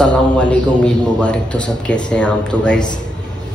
वालेकुम ईद मुबारक तो सब कैसे हैं आप? तो गाइस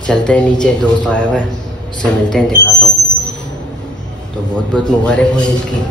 चलते हैं नीचे। दोस्त आया हुआ है उससे मिलते हैं दिखाता हूँ। तो बहुत बहुत मुबारक हो ईद की।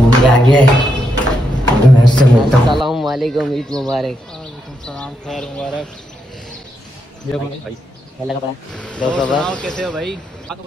वो भी आ गया है। तो मैं उससे मिलता हूँ। वालेकुम ईद मुबारक सलाम खैर मुबारक। भाई कैसे हो भाई? हो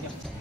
गया।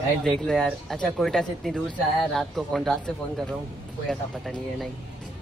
गाइस देख लो यार। अच्छा कोयटा से इतनी दूर से आया, रात को फ़ोन रात से फ़ोन कर रहा हूँ। कोई ऐसा पता नहीं है, नहीं।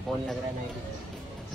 फ़ोन लग रहा है, नहीं।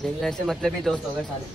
देख लो, ऐसे मतलब ही दोस्त हो गए सारे।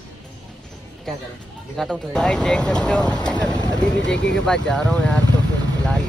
क्या करें? दिखाता हूँ थोड़ा भाई, देख सकते हो। अभी भी जेके के पास जा रहा हूँ यार तो फिर फ़िलहाल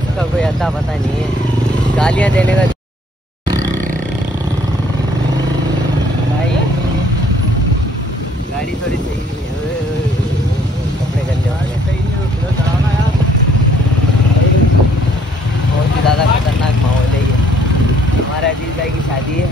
उसका कोई ऐसा पता नहीं है। गालियाँ देने का भाई गाड़ी थोड़ी सही नहीं है ओए, ओए, ओए, कपड़े गंदे हो यार, गए ये सही नहीं है, उधर चलाना यार। बहुत ही ज़्यादा खतरनाक माहौल है ये हमारे अज़ीज़ भाई की शादी है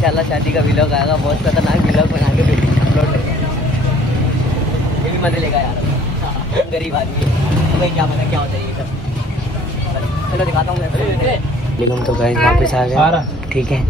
इंशाल्लाह शादी का व्लॉग आएगा बहुत खतरनाक व्लॉग बना के फिर अपलोड ये भी मज़े लेगा यार। हम गरीब आदमी है। क्या पता क्या होता है ये सब। चलो दिखाता हूँ मैं। तो गाइस वापस आ गया ठीक है।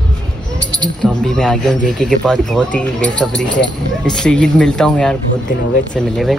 तो अभी मैं आ गया हूँ। जेके के पास बहुत ही बेसब्री से इससे ईद मिलता हूँ यार। बहुत दिन हो गए इससे मिले हुए।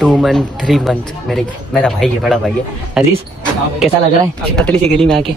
टू मंथ थ्री मंथ मेरे मेरा भाई है बड़ा भाई है। अज़ीज़ कैसा लग रहा है? पतली सी गली में आके।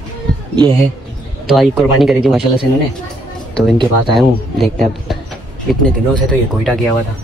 ये है। तो आई कुर्बानी करी थी माशाल्लाह से इन्होंने। तो इनके पास आया हूँ। देखते हैं अब इतने दिनों से तो ये कोयटा गया हुआ था।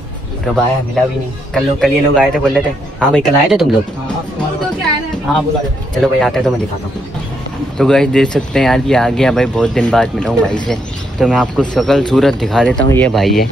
कब आया मिला भी नहीं। कल लोग कल ये लोग आए थे बोल रहे थे हाँ भाई कल आए थे तुम लोग? हाँ, तुम्हारे पास- हाँ, बोला चलो भाई आते हैं तो मैं दिखाता हूँ। तो गाइस देख सकते हैं यार ये आ गया भाई बहुत दिन बाद मिला हूँ भाई से। तो मैं आपको शकल सूरत दिखा देता हूँ ये भाई है।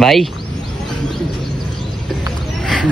भाई!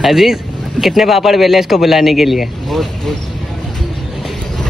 अज़ीज़ कितने पापड़ बेले इसको बुलाने के लिए? बहुत बहुत।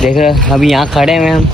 देख रहे अभी यहाँ खड़े हैं हम।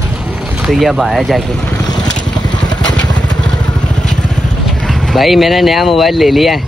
तो ये अब आया जाके। भाई मैंने नया मोबाइल ले लिया है।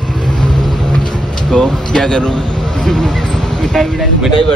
तो क्या करूँ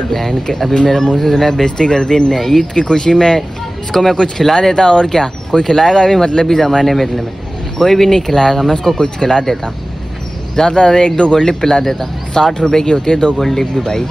बहन के अभी मेरे मुँह से सुना बेइज्जती कर दी ने ईद की खुशी में इसको मैं कुछ खिला देता और क्या? कोई खिलाएगा अभी मतलब भी ज़माने में इतने में। कोई भी नहीं खिलाएगा मैं उसको कुछ खिला देता। ज़्यादा ज़्यादा एक दो गोल्ड लिप पिला देता। साठ रुपए की होती है दो गोल्ड लिप भी भाई।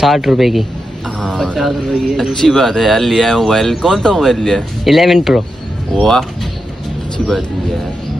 साठ रुपए की। हाँ पचास रुपए की अच्छी बात है यार लिया है मोबाइल। कौन सा मोबाइल लिया है? Eleven pro. वाह अच्छी बात है लिया है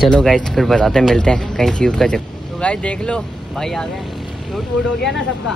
चलो गाइस फिर बताते हैं मिलते हैं कहीं शूट का चल तो गाइस देख लो भाई आ गए। शूट वूट हो गया ना सबका?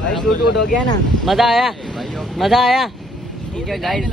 भाई शूट वूट हो गया ना? मज़ा आया? मज़ा आया? ठीक है गाइस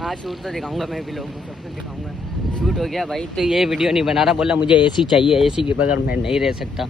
हाँ शूट तो दिखाऊँगा मैं भी लोगों को सब कुछ दिखाऊँगा। शूट हो गया भाई तो ये वीडियो नहीं बना रहा बोला मुझे एसी चाहिए एसी के बगैर मैं नहीं रह सकता।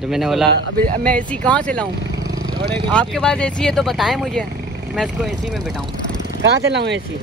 तो मैंने बोला अभी अब मैं एसी कहाँ से लाऊं? आपके पास एसी है तो बताएँ मुझे। मैं इसको एसी में बिठाऊं। कहाँ से लाऊं एसी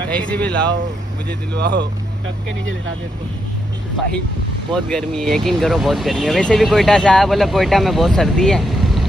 ऐसे भी लाओ मुझे दिलवाओ। ट्रक के नीचे लिटा दे इसको। भाई बहुत गर्मी है यकीन करो बहुत गर्मी है। वैसे भी कोयटा से आया बोला कोयटा में बहुत सर्दी है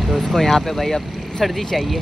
तो उसको यहाँ पे भाई अब सर्दी चाहिए।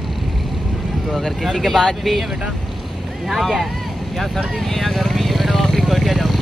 तो अगर किसी के बाद भी है यहाँ क्या है? यहाँ सर्दी नहीं है यहाँ गर्मी है बेटा वापिस कोयटा जाऊँ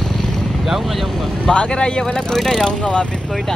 जाऊँगा जाऊँगा। भाग रहा है बोला कोयटा जाऊँगा। वापस कोयटा।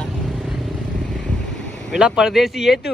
बेटा परदेसी है तू?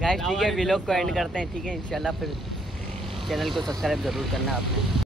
गाइस ठीक है व्लॉग को एंड करते हैं ठीक है इंशाल्लाह फिर चैनल को सब्सक्राइब ज़रूर करना आपने।